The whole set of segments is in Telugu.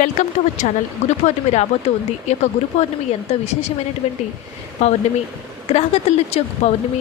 Welcome to our channel. Guru Purnima రాబోతూ ఉంది. ఈ యొక్క గురు పౌర్ణమి ఎంతో విశేషమైనటువంటి పౌర్ణమి. గ్రహగతులు ఇచ్చే పౌర్ణమి.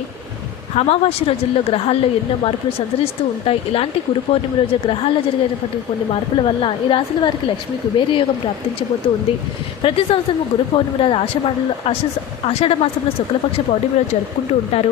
అమావాస్య రోజుల్లో గ్రహాల్లో ఎన్నో మార్పులు సంచరిస్తూ ఉంటాయి. ఇలాంటి గురు పౌర్ణమి రోజు గ్రహాల్లో జరిగేటువంటి కొన్ని మార్పుల వల్ల ఈ రాశుల వారికి లక్ష్మి కుబేర యోగం ప్రాప్తించబోతూ ఉంది. ప్రతి సంవత్సరం గురు పౌర్ణమి రోజు ఆషాఢంలో ఆష ఆషాఢ మాసంలో శుక్లపక్ష పౌర్ణమి రోజు జరుపుకుంటూ ఉంటారు.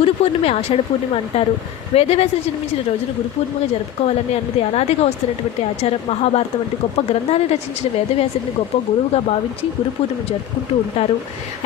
గురు పూర్ణిమ ఆషాఢ పూర్ణిమ అంటారు. వేదవ్యాసులు జన్మించిన రోజును గురు పూర్ణిమగా జరుపుకోవాలని అన్నది అనాదిగా వస్తున్నటువంటి ఆచారం. మహాభారతం వంటి గొప్ప గ్రంథాన్ని రచించిన వేదవ్యాసుడిని గొప్ప గురువుగా భావించి గురు పూర్ణిమ జరుపుకుంటూ ఉంటారు.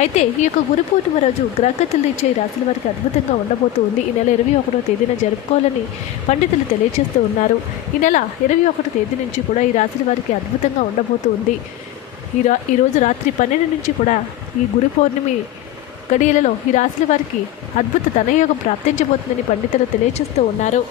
అయితే ఈ యొక్క గురు పూర్ణిమ రోజు గ్రహగతులు ఇచ్చే ఈ రాశుల వారికి అద్భుతంగా ఉండబోతూ ఉంది ఈ నెల ఇరవై ఒకటో తేదీన జరుపుకోవాలని పండితులు తెలియజేస్తూ ఉన్నారు. ఈ నెల ఇరవై ఒకటో తేదీ నుంచి కూడా ఈ రాశుల వారికి అద్భుతంగా ఉండబోతూ ఉంది ఈ రా ఈరోజు రాత్రి పన్నెండు నుంచి కూడా ఈ గురు పౌర్ణమి గడియలలో ఈ రాశుల వారికి అద్భుత ధనయోగం ప్రాప్తించబోతుందని పండితులు తెలియజేస్తూ ఉన్నారు.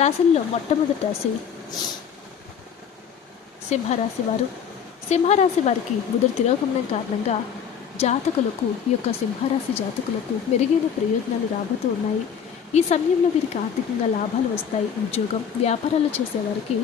రాశుల్లో మొట్టమొదటి రాశి సింహరాశి వారు. సింహరాశి వారికి బుధుడు తిరోగమనం కారణంగా జాతకులకు ఈ యొక్క సింహరాశి జాతకులకు మెరుగైన ప్రయోజనాలు రాబోతూ ఉన్నాయి. ఈ సమయంలో వీరికి ఆర్థికంగా లాభాలు వస్తాయి. ఉద్యోగం వ్యాపారాలు చేసేవారికి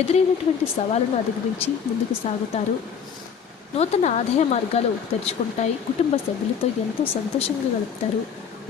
ఎదురైనటువంటి సవాలును అధిగమించి ముందుకు సాగుతారు. నూతన ఆదాయ మార్గాలు తెరుచుకుంటాయి. కుటుంబ సభ్యులతో ఎంతో సంతోషంగా గడుపుతారు.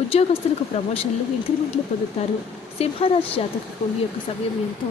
ఉద్యోగస్తులకు ప్రమోషన్లు ఇంక్రిమెంట్లు పొందుతారు. సింహరాశి జాతకు ఈ యొక్క సమయం ఎంతో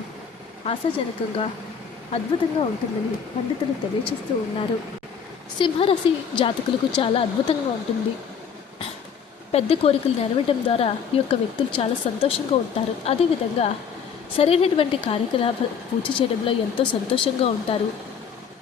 ఆశాజనకంగా అద్భుతంగా ఉంటుందని పండితులు తెలియజేస్తూ ఉన్నారు. సింహరాశి జాతకులకు చాలా అద్భుతంగా ఉంటుంది. పెద్ద కోరికలు నెరవేయడం ద్వారా ఈ యొక్క వ్యక్తులు చాలా సంతోషంగా ఉంటారు. అదేవిధంగా సరైనటువంటి కార్యకలాపాలు పూర్తి చేయడంలో ఎంతో సంతోషంగా ఉంటారు.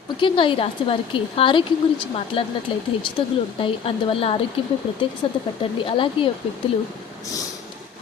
ముఖ్యంగా ఈ రాశి వారికి ఆరోగ్యం గురించి మాట్లాడినట్లయితే హెచ్చుతగ్గులు ఉంటాయి. అందువల్ల ఆరోగ్యంపై ప్రత్యేక శ్రద్ధ పెట్టండి. అలాగే వ్యక్తులు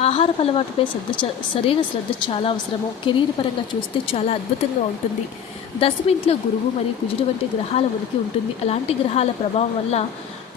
ఆహార అలవాటుపై శ్రద్ధ చ- సరైన శ్రద్ధ చాలా అవసరము. కెరీర్ పరంగా చూస్తే చాలా అద్భుతంగా ఉంటుంది. దశమింట్లో గురువు మరియు కుజుడు వంటి గ్రహాల ఉనికి ఉంటుంది. అలాంటి గ్రహాల ప్రభావం వల్ల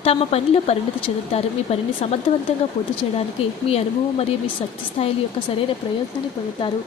తమ పనిలో పరిణతి చెందుతారు. మీ పనిని సమర్థవంతంగా పూర్తి చేయడానికి మీ అనుభవం మరియు మీ శక్తి స్థాయిల యొక్క సరైన ప్రయోజనాన్ని పొందుతారు.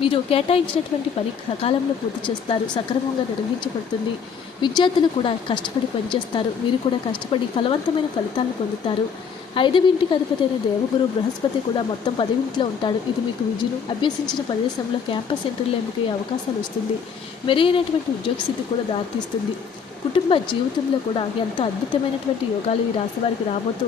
మీరు కేటాయించినటువంటి పని సకాలంలో పూర్తి చేస్తారు. సక్రమంగా నిర్వహించబడుతుంది. విద్యార్థులు కూడా కష్టపడి పనిచేస్తారు. మీరు కూడా కష్టపడి ఫలవంతమైన ఫలితాలను పొందుతారు. ఐదవ ఇంటికి అధిపతి అయిన దేవగురు బృహస్పతి కూడా మొత్తం పదవింట్లో ఉంటాడు. ఇది మీకు విద్యను అభ్యసించిన ప్రదేశంలో క్యాంపస్ సెంటర్లో ఎంపికయ్యే అవకాశాలు వస్తుంది. మెరుగైనటువంటి ఉద్యోగ స్థితి కూడా దారితీస్తుంది. కుటుంబ జీవితంలో కూడా ఎంతో అద్భుతమైనటువంటి యోగాలు ఈ రాశి వారికి రాబోతూ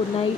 ఉన్నాయి.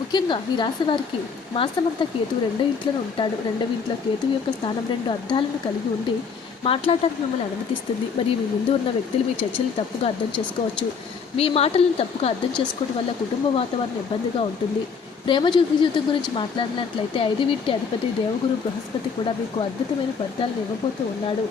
ముఖ్యంగా ఈ రాశి వారికి మాసమంతా కేతువు రెండో ఇంట్లోనే ఉంటాడు. రెండవ ఇంట్లో కేతువు యొక్క స్థానం రెండు అర్థాలను కలిగి ఉండి మాట్లాడటానికి మిమ్మల్ని అనుమతిస్తుంది. మరియు మీ ముందు ఉన్న వ్యక్తులు మీ చర్చలు తప్పుగా అర్థం చేసుకోవచ్చు. మీ మాటలను తప్పుగా అర్థం చేసుకోవడం వల్ల కుటుంబ వాతావరణం ఇబ్బందిగా ఉంటుంది. ప్రేమ జ్యోతి జీవితం గురించి మాట్లాడినట్లయితే ఐదు వీటి అధిపతి దేవగురు బృహస్పతి కూడా మీకు అద్భుతమైన ఫలితాలను ఇవ్వబోతూ ఉన్నాడు.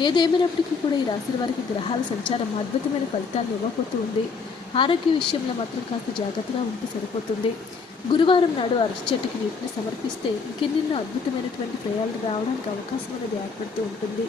ఏదేమైనప్పటికీ కూడా ఈ రాశి వారికి గ్రహాల సంచారం అద్భుతమైన ఫలితాలను ఇవ్వబోతూ ఉంది. ఆరోగ్య విషయంలో మాత్రం కాస్త జాగ్రత్తగా ఉంటే సరిపోతుంది. గురువారం నాడు అరటి చెట్టుకి నీటిని సమర్పిస్తే ఇంకెన్నెన్నో అద్భుతమైనటువంటి ప్రయాణాలు రావడానికి అవకాశం అనేది ఏర్పడుతూ ఉంటుంది.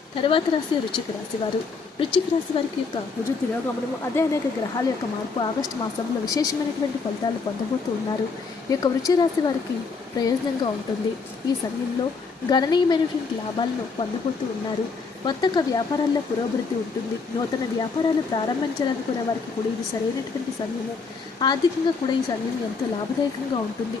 తర్వాత రాశి రుచికి రాశి వారు. రుచిక రాశి వారికి యొక్క బుధ తిరోగమనము అదే అనేక గ్రహాల యొక్క మార్పు ఆగస్టు మాసంలో విశేషమైనటువంటి ఫలితాలు పొందబోతూ ఉన్నారు. ఈ యొక్క రుచి రాశి వారికి ప్రయోజనంగా ఉంటుంది. ఈ సమయంలో గణనీయమైనటువంటి లాభాలను పొందబోతూ ఉన్నారు. కొత్తగా వ్యాపారాల్లో పురోభివృద్ధి ఉంటుంది. నూతన వ్యాపారాలు ప్రారంభించాలనుకునే వారికి కూడా ఇది సరైనటువంటి సమయము. ఆర్థికంగా కూడా ఈ సమయం ఎంతో లాభదాయకంగా ఉంటుంది.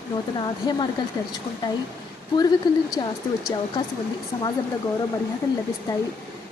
నూతన ఆదాయ మార్గాలు తెరుచుకుంటాయి. పూర్వీకుల నుంచి ఆస్తి వచ్చే అవకాశం ఉంది. సమాజంలో గౌరవ మర్యాదలు లభిస్తాయి.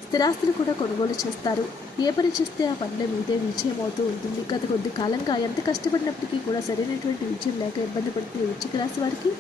స్థిరాస్తులు కూడా కొనుగోలు చేస్తారు. ఏ పని చేస్తే ఆ పనిలో మీదే విజయం అవుతూ ఉంటుంది. గత కొద్ది కాలంగా ఎంత కష్టపడినప్పటికీ కూడా సరైనటువంటి విజయం లేక ఇబ్బంది పడుతున్న వృశ్చిక రాశి వారికి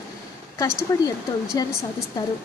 కష్టపడి ఎంతో విజయాన్ని సాధిస్తారు.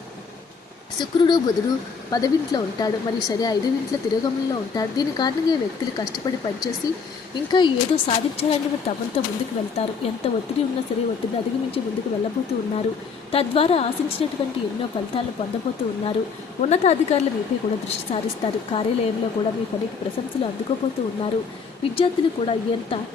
శుక్రుడు బుధుడు పదవింట్లో ఉంటాడు. మరియు సరే ఐదవింట్లో తిరోగమనంలో ఉంటాడు. దీని కారణంగా ఈ వ్యక్తులు కష్టపడి పనిచేసి ఇంకా ఏదో సాధించాలని తమంతో ముందుకు వెళ్తారు. ఎంత ఒత్తిడి ఉన్నా సరే ఒత్తిడి అధిగమించి ముందుకు వెళ్ళబోతూ ఉన్నారు. తద్వారా ఆశించినటువంటి ఎన్నో ఫలితాలను పొందబోతూ ఉన్నారు. ఉన్నతాధికారులు మీపై కూడా దృష్టి సారిస్తారు. కార్యాలయంలో కూడా మీ పనికి ప్రశంసలు అందుకోబోతూ ఉన్నారు. విద్యార్థులు కూడా ఎంత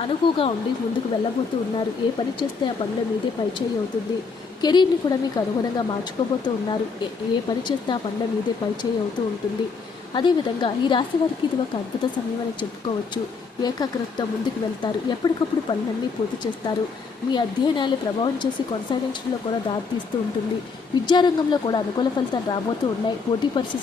అనుకుగా ఉండి ముందుకు వెళ్ళబోతూ ఉన్నారు. ఏ పని చేస్తే ఆ పనిలో మీదే పైచేయి అవుతుంది. కెరీర్ని కూడా మీకు అనుగుణంగా మార్చుకోబోతూ ఉన్నారు. ఏ- ఏ పని చేస్తే ఆ పనుల మీదే పరిచయం అవుతూ ఉంటుంది. అదేవిధంగా ఈ రాశి వారికి ఇది ఒక అద్భుత సమయం అని చెప్పుకోవచ్చు. ఏకాగ్రతతో ముందుకు వెళ్తారు. ఎప్పటికప్పుడు పనులన్నీ పూర్తి చేస్తారు. మీ అధ్యయనాలు ప్రభావం చేసి కొనసాగించడంలో కూడా దారితీస్తూ ఉంటుంది. విద్యారంగంలో కూడా అనుకూల ఫలితాలు రాబోతూ ఉన్నాయి. పోటీ పరిస్థితి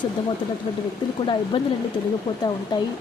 సిద్ధమవుతున్నటువంటి వ్యక్తులు కూడా ఇబ్బందులన్నీ తొలగిపోతూ ఉంటాయి.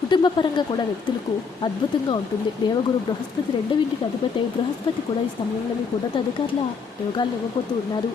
కుటుంబ పరంగా కూడా వ్యక్తులకు అద్భుతంగా ఉంటుంది. దేవగురు బృహస్పతి రెండవింటికి అధిపతి బృహస్పతి కూడా ఈ సమయంలో మీకు ఉన్నత అధికారుల యోగాలు ఇవ్వబోతూ ఉన్నారు.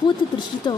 పూర్తి దృష్టితో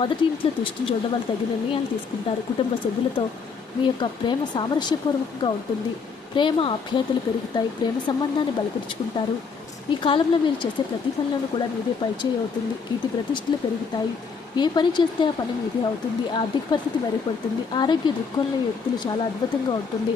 మొదటి ఇంట్లో దృష్టిని చూడడం వల్ల తగిన నిర్ణయాలు తీసుకుంటారు. కుటుంబ సభ్యులతో మీ యొక్క ప్రేమ సామరస్యపూర్వకంగా ఉంటుంది. ప్రేమ ఆప్యాయతలు పెరుగుతాయి. ప్రేమ సంబంధాన్ని బలపరుచుకుంటారు. ఈ కాలంలో మీరు చేసే ప్రతి పనులను కూడా మీదే పరిచయం అవుతుంది. కీర్తి ప్రతిష్టలు పెరుగుతాయి. ఏ పని చేస్తే ఆ పని మీదే అవుతుంది. ఆర్థిక పరిస్థితి మెరుగుపడుతుంది. ఆరోగ్య దృక్కోణంలో వ్యక్తులు చాలా అద్భుతంగా ఉంటుంది.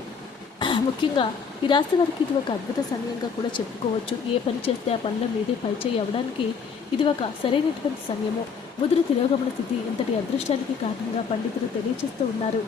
ముఖ్యంగా ఈ రాశి వారికి ఇది ఒక అద్భుత సమయంగా కూడా చెప్పుకోవచ్చు. ఏ పని చేస్తే ఆ పనిలో మీదే పరిచయం అవ్వడానికి ఇది ఒక సరైనటువంటి సమయము. ముదురు తిరోగమన స్థితి ఇంతటి అదృష్టానికి కారణంగా పండితులు తెలియచేస్తూ ఉన్నారు.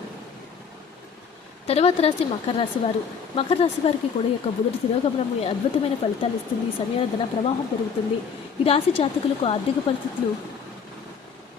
తర్వాత రాశి మకర రాశి వారు. మకర రాశి వారికి కూడా యొక్క బుధుడి తిరోగమనము అద్భుతమైన ఫలితాలు ఇస్తుంది. ఈ సమయంలో ధన ప్రవాహం పెరుగుతుంది. ఈ రాశి జాతకులకు ఆర్థిక పరిస్థితులు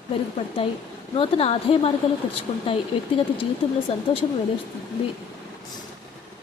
మెరుగుపడతాయి. నూతన ఆదాయ మార్గాలు తెరుచుకుంటాయి. వ్యక్తిగత జీవితంలో సంతోషం వెలుస్తుంది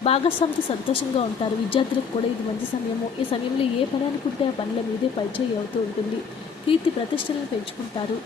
భాగస్వామితో సంతోషంగా ఉంటారు. విద్యార్థులకు కూడా ఇది మంచి సమయము. ఈ సమయంలో ఏ పని అనుకుంటే ఆ పనుల మీదే పరిచయం అవుతూ ఉంటుంది. కీర్తి ప్రతిష్టలను పెంచుకుంటారు.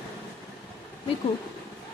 మీకు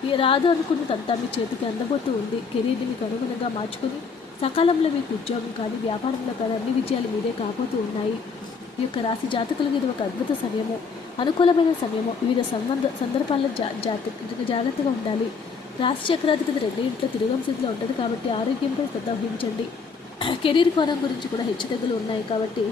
ఏ రాదు అనుకున్నదంతా మీ చేతికి అందబోతూ ఉంది. కెరీర్ని మీకు అనుగుణంగా మార్చుకుని సకాలంలో మీకు ఉద్యోగం కానీ వ్యాపారంలో కానీ అన్ని విజయాలు మీరే కాబోతూ ఉన్నాయి. ఈ యొక్క రాశి జాతకులకు ఇది ఒక అద్భుత సమయము అనుకూలమైన సమయము వివిధ సంబంధ సందర్భాల్లో జా జాగ్రత్తగా ఉండాలి. రాశి చక్రాధిపతి రెండు ఇంట్లో తిరగం స్థితిలో ఉంటుంది కాబట్టి ఆరోగ్యంపై శ్రద్ధ వహించండి. కెరీర్ కోణం గురించి కూడా హెచ్చుతగ్గులు ఉన్నాయి కాబట్టి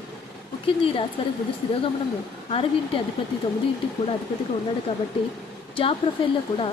ముఖ్యంగా ఈ రాశి వారికి బుధుడు తిరోగమనము ఆరవ ఇంటి అధిపతి తొమ్మిది ఇంటికి కూడా అధిపతిగా ఉన్నాడు కాబట్టి జాబ్ ప్రొఫైల్లో కూడా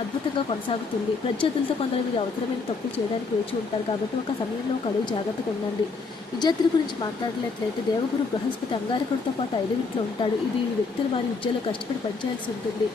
అద్భుతంగా కొనసాగుతుంది. ప్రత్యర్థులతో కొందరు మీరు అవసరమైన తప్పులు చేయడానికి వేచి ఉంటారు కాబట్టి ఒక సమయంలో ఒక అడుగు జాగ్రత్తగా ఉండండి. విద్యార్థుల గురించి మాట్లాడినట్లయితే దేవగురు బృహస్పతి అంగారకుడితో పాటు ఐదు ఇంట్లో ఉంటాడు. ఇది ఈ వ్యక్తులు వారి విద్యలో కష్టపడి పనిచేయాల్సి ఉంటుంది.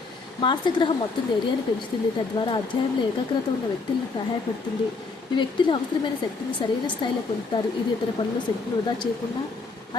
మార్సగ్రహం మొత్తం ధైర్యాన్ని పెంచుతుంది. తద్వారా అధ్యాయంలో ఏకాగ్రత ఉన్న వ్యక్తులను సహాయపడుతుంది ఈ వ్యక్తులు అవసరమైన శక్తిని సరైన స్థాయిలో పొందుతారు. ఇది ఇతర పనులు శక్తిని వృధా చేయకుండా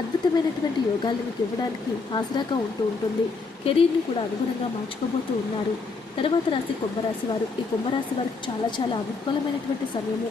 అద్భుతమైనటువంటి యోగాలను మీకు ఇవ్వడానికి ఆసరాగా ఉంటూ ఉంటుంది. కెరీర్ని కూడా అనుగుణంగా మార్చుకోబోతూ ఉన్నారు. తర్వాత రాశి కుంభరాశి వారు. ఈ కుంభరాశి వారికి చాలా చాలా అనుకూలమైనటువంటి సమయము.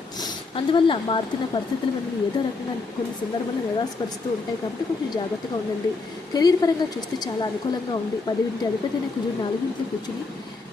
అందువల్ల మారుతున్న పరిస్థితులు మిమ్మల్ని ఏదో రకంగా కొన్ని సందర్భాలు నిరాశపరుస్తూ ఉంటాయి కాబట్టి కొంచెం జాగ్రత్తగా ఉండండి. కెరీర్ పరంగా చూస్తే చాలా అనుకూలంగా ఉంది. పదివింటి అధిపతిని కుజుడు నాలుగింటి కూర్చుని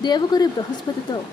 దేవగురి బృహస్పతితో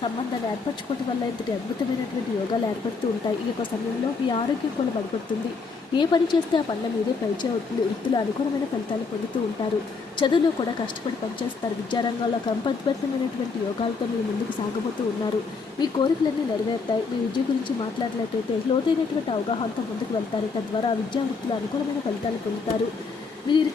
సంబంధాలు ఏర్పరచుకోవడం వల్ల ఇంతటి అద్భుతమైనటువంటి యోగాలు ఏర్పడుతూ ఉంటాయి. ఈ యొక్క సమయంలో మీ ఆరోగ్యం కూడా బలపడుతుంది. ఏ పని చేస్తే ఆ పనుల మీదే పైచే అవుతుంది వృత్తులు అనుకూలమైన ఫలితాలు పొందుతూ ఉంటారు. చదువులో కూడా కష్టపడి పనిచేస్తారు. విద్యారంగంలో క్రమబద్ధమైనటువంటి యోగాలతో మీరు ముందుకు సాగబోతూ ఉన్నారు. మీ కోరికలన్నీ నెరవేరుతాయి. మీ విద్య గురించి మాట్లాడినట్లయితే లోతైనటువంటి అవగాహనతో ముందుకు వెళ్తారు. తద్వారా విద్యా వృత్తులు అనుకూలమైన ఫలితాలు పొందుతారు. మీరు దీని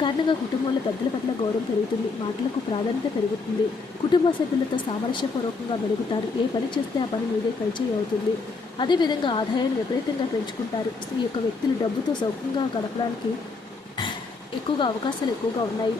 కారణంగా కుటుంబంలో పెద్దల పట్ల గౌరవం పెరుగుతుంది మాటలకు ప్రాధాన్యత పెరుగుతుంది. కుటుంబ సభ్యులతో సామరస్యపూర్వకంగా మెరుగుతారు ఏ పని చేస్తే ఆ పని మీదే పరిచయం అవుతుంది. అదేవిధంగా ఆదాయాన్ని విపరీతంగా పెంచుకుంటారు. ఈ యొక్క వ్యక్తులు డబ్బుతో సౌఖ్యంగా గడపడానికి ఎక్కువగా అవకాశాలు ఎక్కువగా ఉన్నాయి.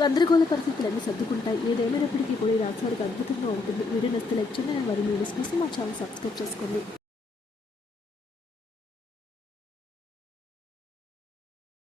గందరగోళ పరిస్థితులు అన్నీ సర్దుకుంటాయి. ఏదేమైనప్పటికీ కూడా ఈ రాశి వారికి అద్భుతంగా ఉంటుంది. వీడియో నచ్చితే లెక్చర్ చేయండి. నేను మరి మీ డిస్కస్ మా ఛానల్ సబ్స్క్రైబ్ చేసుకోండి.